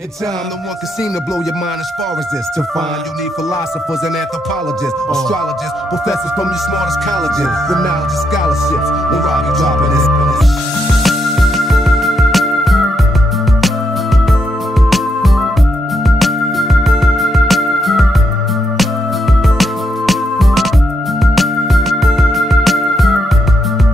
In time, no one can seem to blow your mind as far as this. To find, you need philosophers and anthropologists, oh. astrologists, professors from your smartest colleges, with knowledge and scholarships. When Robbie dropping this.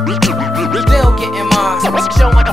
Still getting mine. Show my show my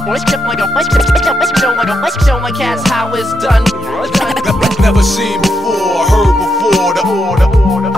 show my cats how it's done. done. Never seen before, heard before. The order, order.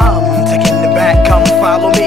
I'm taking the back. Come follow me. me.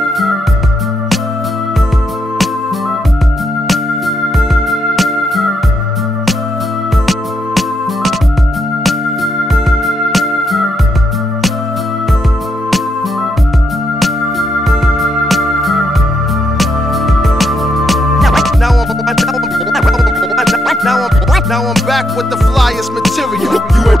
The material. You ain't,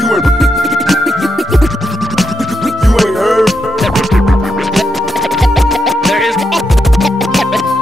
you ain't, you ain't heard. There is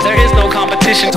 there is no competition.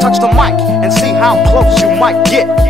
Touch the mic and see how close you might get.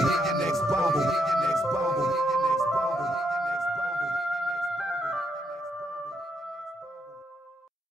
Some